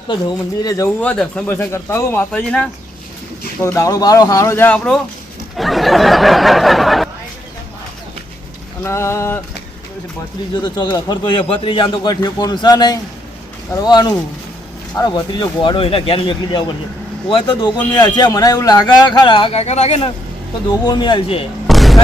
આજ તો જવું, મંદિરે જવું હોય, દર્શન બર્શન કરતા હોય, માતાજીના. તો દાળો બાળો હારો જાય આપણો. અને ભત્રીજો તો ચોક રખડતો છે. ભત્રીજા તો કોઈ ઠેકોનું છે નહીં. કરવાનું. અરે ભત્રીજો ગોડો એના ઘેર નીકળી જવું પડશે. કોઈ તો દોગો મેળ છે. મને એવું લાગે ખરા કાકા લાગે ને, તો દોગો મેળ છે.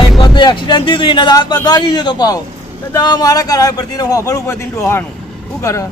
એક વાર તો એક્સિડન્ટ થયું હતું એના દાંત પર લાગી જતો પાવ. તો દવા મારે કરાવી પડતી હોફળવું પડતી ડોહાનું શું કરે?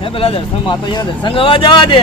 હે પેલા દર્શન માતાજીના દર્શન કરવા જવા દે.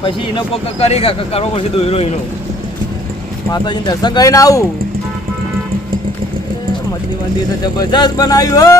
પછી એનો કોક કરી કરવો પડશે દોયરો એનો. માતાજી દર્શન કરીને આવું. મંદિર મંદિર તો જબરજસ્ત બનાવ્યું, હો.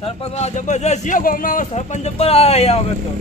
સરપંચ જબરજસ્ત છે ગામના સરપંચ જબર આવે આ વખત તો.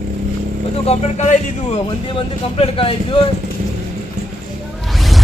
બધું કમ્પ્લીટ કરાવી દીધું મંદિર મંદિર કમ્પ્લીટ કરાવી દીધું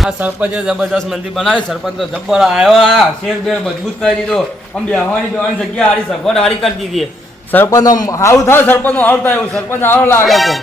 આ સરપંચે જબરજસ્ત મંદિર બનાવ્યું. સરપંચ તો જબ્બર આવ્યો શેર બેર મજબૂત કરી દીધો. આમ બેહવાની બેહવાની જગ્યા હારી સગવડ હારી કરી દીધી. સરપંચ હાવું થાય સરપંચ હાવ થાય એવું, સરપંચ હારો લાગે તો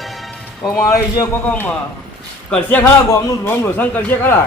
કોઈ મારે જે આમ કરશે ખરા, ગોમનું ગોમ રોશન કરશે ખરા?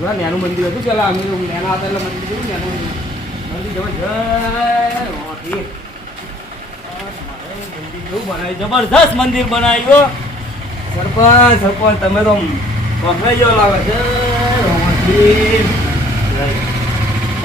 તો નાનું મંદિર હતું પેલા, અમે તો નાના હતા એટલે મંદિર હતું, નાનું મંદિર. જબરજસ્ત. જબરજસ્ત મંદિર બનાવ્યું સરપંચ સરપંચ, તમે તો વખરાઈ જેવો લાગે છે.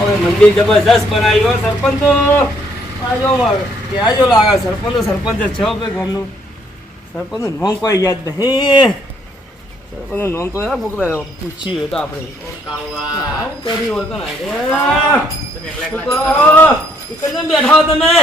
હવે મંદિર જબરજસ્ત બનાવ્યું. સરપંચ. તો આજો જો મારે ત્યાં જો લાગે સરપંચ તો સરપંચ જ છે ભાઈ ગામનું? સરપંચનું નામ કોઈ યાદ નહીં. સરપંચનું નામ તો યાર ભૂખતા પૂછી હોય તો આપણે. કર્યું હોય તો ના કરો? બેઠા હો તમે?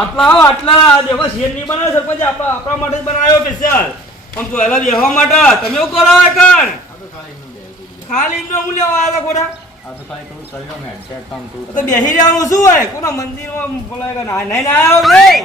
આટલા આવો. આટલા દેખો શેર નહીં બનાવે સરપંચ. આપણા આપણા માટે જ બનાવ્યો સ્પેશિયલ આમ તો એલા બેહવા માટે. તમે એવું કરો કણ. ખાલી એમનો મૂલ્ય આવ્યા ખોટા તો બેસી રહેવાનું શું હોય? કોના મંદિરમાં બોલાય કે ના? નહીં આવ્યો નહીં?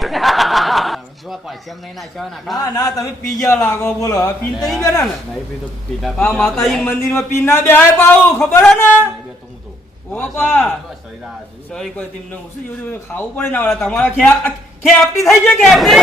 ના ના તમે પી લાગો બોલો. પીન તો નહીં બેઠા ને? આ માતાજી મંદિરમાં પીન ના બે આય પાવું ખબર હે ને? ઓ પા. કોઈ તેમને હું શું ખાવું પડે ના તમારા ખેપ ખેપટી થઈ છે ખેપટી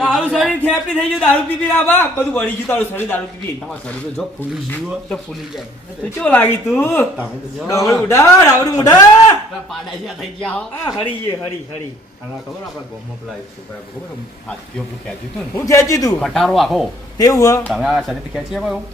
તારું શરીર ખેપટી થઈ ગયું દારૂ પી પી આ બા. બધું વળી ગયું તારું શરીર દારૂ પી પી. તો ફૂલી જાય તું કેવું લાગી તું? ડોંગર ઉડા રાવડી ઉડા. આ હરી ગયે હરી હરી હું ખેંચી તું? કટારો આખો. તેવું હ. તમે આ શરીરથી ખેંચી આવો એવું?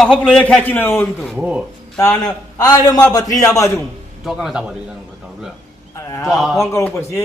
આખો પેલો ખેંચી લો એમ તો. હો તાન આ રે મારા ભત્રીજા બાજુ. તો તા બધી કટારો લે આ ફોન કરવો પડશે.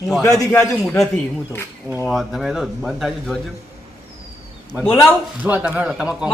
મુઢાથી ખેંચું મુઢાથી હું તો. ઓ તમે તો બંધ થાય જોજો. બંધ. બોલાવું? જો તમે હેડો, તમે કોમ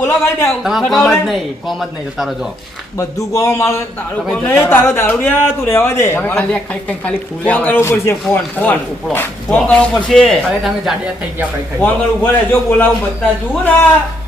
બોલાવ તમારે કોમ જ નહીં કોમ જ નહીં તારો જો. બધું કોમ મારો તારું કોમ નહીં તારો. દારૂ રહ્યા તું રહેવા દે. તમે ખાલી આ ખાલી ફૂલે ફોન કરવો પડશે ફોન ફોન. ઉપડો. ફોન કરવો પડશે. અરે તમે જાડિયા થઈ ગયા ભાઈ ફોન કરવું પડે જો બોલાવું બધા જુઓ ને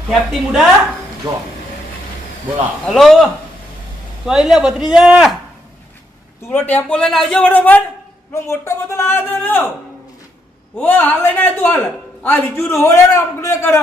ખેપટી મુઢા. જો. બોલા. હલો. ચોઈ લે ભત્રીજા તું ટેમ્પો લઈને આવજો બરોબર પેલો મોટો બદલ આવ્યો તો લ્યો ઓ હાલ લઈને આય તું હાલ. આ બીજું રોડે ને આપણું કરે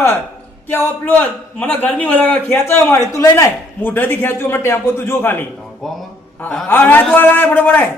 કે હવે મને ઘરની બધા ખેંચાયો મારી. તું લઈને આય મોઢેથી ખેંચ્યો મને ટેમ્પો તું જો ખાલી. કોમ હા? હા તું હાલ ફટાફટ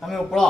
તમે ઉપડો.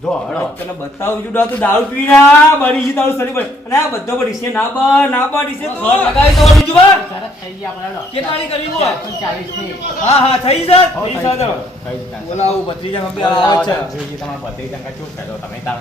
જો હેડો તને બતાવું છું તું દારૂ પી ના બની છે તારું શરીર પર અને આ બધો બની છે ના બા ના પાડી છે તો લગાવી તો બીજું બા થઈ ગયા આપણે હેડો કેટલાની કરી બોલ? ચાલીસની હા હા થઈ છે થઈ થઈ છે તો. ગયું. થઈ ગયું. બોલાવું ભત્રીજા ખબર આવે છે જોજી તમારા ભત્રીજા કાંઈ ચૂપ થયો. તમે તાર.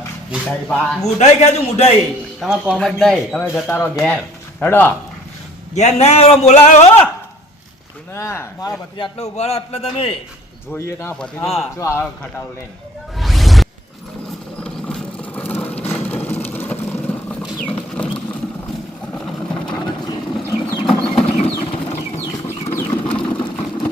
મુઢાઈ તમારે તમે ઘેર. હડો ઘેર ના આવ્યો બોલાવો હો. પુના. મારા ભત્રીજા આટલો ઊભા આટલા તમે જોઈએ તમારા. જો લઈને.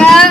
કાકા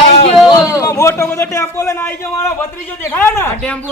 આઈ ગયો. જો, મોટો બધો ટેમ્પો લઈને આઈ ગયો મારો ભત્રીજો દેખાય ને ટેમ્પો.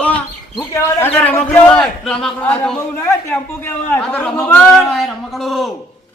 શું કહેવાય આ ટેમ્પો રમકડું ના ટેમ્પો કહેવાય આ તો તમને રમકડું.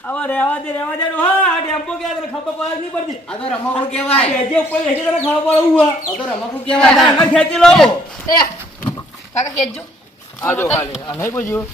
હવે રહેવા દે રહેવા દે હા આ ટેમ્પો કે તને ખબર પડે નહીં પડતી આ તો રમકડું કહેવાય. જે ઉપર લેજે તને ખબર પડે હું આ તો રમકડું કહેવાય. આગળ ખેંચી લો કાકા કેજો આ જો ખાલી આ નહીં પૂછ્યું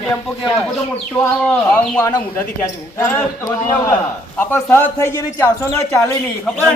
ટેમ્પો. ટેમ્પો મોટો ચારસો ને ચાલે ખબર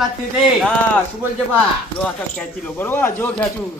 વાત થઈ. હા શું પા? આ ખેંચી લો બરોબર જો ખેંચું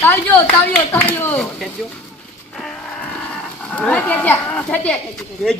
તાળીઓ, તાળીઓ, તાળીઓ.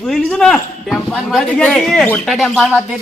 જોઈ લીધું ને મોટા ટેમ્પાન વાતી.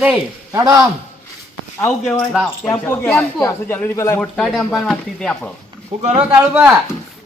આવું કહેવાય? ટેમ્પો. કહેવાય. ટેમ્પો. ચારસો મોટા ટેમ્પા માંથી તે આપણો. શું કરો કાળુબા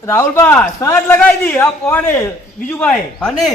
રાહુલબા સર લગાવી દી. આ કોને બીજું ભાઈ અને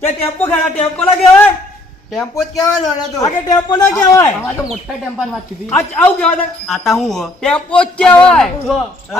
કે ટેમ્પો ખાય ટેમ્પો કહેવાય ટેમ્પો જ કહેવાય ને તો આગે ટેમ્પો ના કહેવાય. આમાં તો મોટા ટેમ્પાન વાતી દી આ આવું કહેવાય આતા હું હો? ટેમ્પો જ કહેવાય.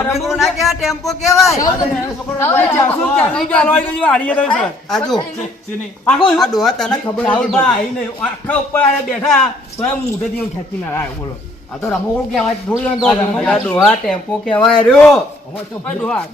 રમકડું ના કહેવાય ટેમ્પો કહેવાય. તમે સર. આ આખો આ ડોહા તને ખબર નથી આઈને આખા ઉપર આને બેઠા. તો એમ મોઢેથી હું ખેંચી ના બોલો. આ તો રમકડું કહેવાય થોડી વાર તો આ રમકડું. ડોહા ટેમ્પો કહેવાય રહ્યો હવે તો ભાઈ ડોહા,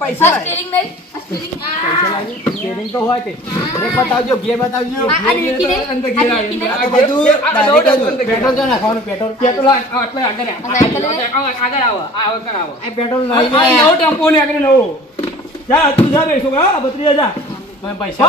પૈસા સ્ટીરિંગ નહીં, આ સ્ટીરિંગ, આ. સ્ટીરિંગ તો હોય તે. બ્રેક બતાવજો ગિયર બતાવજો. આ- નહીં, અંદર નહીં. આ બધું પેટ્રોલ જો નાખવાનું પેટ્રોલ પેટ્રોલ આટલે આગળ આવો. આગળ આવો, આવો. કર આવો. આ પેટ્રોલ નહીં આ નવો ટેમ્પો ને આગળ નવો. જા, તું જા બેસો, જા. તમે પૈસા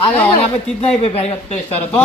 આ આપણે ચીજ નહીં પે પહેલી વાત તો સર તો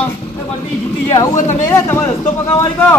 આવું તમે એ તમારે રસ્તો પકાવવાની કરો.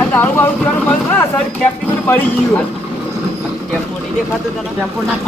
આ દારૂ બારૂ પીવાનું બંધ કરો. સાહેબ, ખેપટી બધું બળી ગયું. ટેમ્પો નહીં દેખાતું તને? ટેમ્પો ના?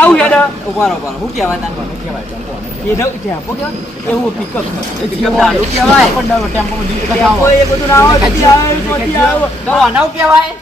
આવું યાદ ઉભારો શું કહેવાય તને? શું કહેવાય ટેમ્પો એ ટેમ્પો કહેવાય? એવું પિકઅપ દારૂ કહેવાય. ટેમ્પો ટેમ્પો એ બધું ના આવે, જતી આવે, જતી આવે. તો આનાવ કહેવાય.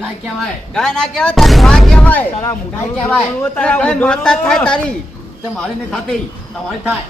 ગાય કહેવાય. ગાય ના કહેવાય તારી માં કહેવાય. તારા મોઢાનું કહેવાય. તારા ગાય થાય તારી. તે મારી નહીં થતી તમારી થાય.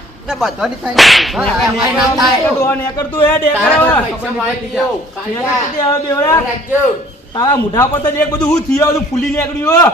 તારા મોઢા પર તો દેખ બધું હું થયું બધું ફૂલી નીકળ્યું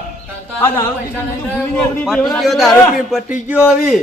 આ દારૂ પીને પૈસા બધું નહીં ફૂલી નીકળ્યું પટી ગયો બેવડા દારૂ પટી ગયો હવે.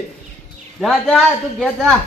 જા જા તું ઘેર જા.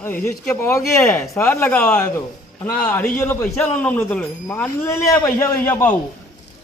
હવે કે પાવગે સર લગાવવા આવ્યો તો. અને આ હારી ગયો એટલે પૈસા નો નમનો તો માન લે લે પૈસા પૈસા પાવું.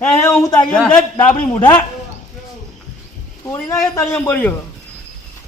હે હે હું તાગી. ડાબડી મોઢા. તોડી નાખે તળિયમ પડ્યો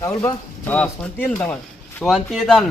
રાહુલભા શાંતિ ને તમારે? શાંતિ તાન.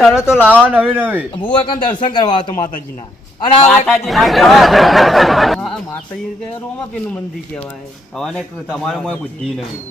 શરતો લાવો નવી નવી. હું એકન દર્શન કરવા આવતો માતાજીના. અને માતાજી હા, માતાજી કે રોમાપીરનું મંદિર કહેવાય. હવે તમારે મોય બુદ્ધિ નહીં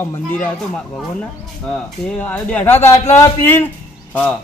આ મંદિર આવ્યો તો ભગવાનના. હા. તે બેઠા હતા આટલા પીન. હા.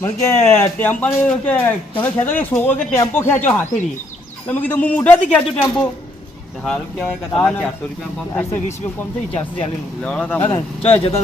મને કે ટેમ્પો કે તમે ખેંચો કે છોકરો કે ટેમ્પો ખેંચો હાથેથી? એટલે મેં કીધું હું મોઢાથી ખેંચું ટેમ્પો. સારું કહેવાય કે તમારે ના. ચારસો રૂપિયા કોમ ચારસો વીસ રૂપિયા કમ થઈ ચારસો ચાલીસ જતા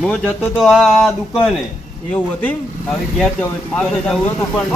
હું જતો તો આ દુકાને. એવું હતી હવે ઘેર જવું હા, જવું હતું પણ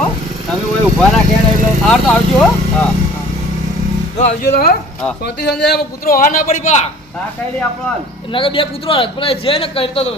તમે ઊભા રાખ્યા ને એટલે હાર તો આવજો હા. તો આવજો તો હા. હા. શાંતિ સંજય કૂતરો હાર ના પડી પા. હા કઈ દે આપણો. એના બે કૂતરો હાર પણ જે ને કરતો તો.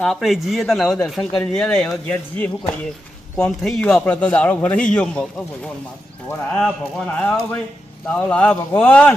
આપણે જઈએ તો હવે દર્શન કરી જઈએ હવે ઘેર જઈએ શું કરીએ? કોમ થઈ ગયું આપણે તો દાડો ભરાઈ ગયો. ભગ- ભગવાન ભગવાન આયા ભગવાન આયા ભાઈ. દાડો લાયા, ભગવાન.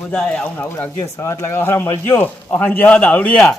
રોજ આય આવું આવું રાખજો સાત લગાવવાળા મળજો. અહાન જેવા દારૂડિયા.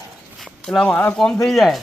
એટલે મારા કોમ થઈ જાય.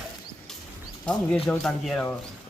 હા, હું ઘેર જાઉં તાંગી હવે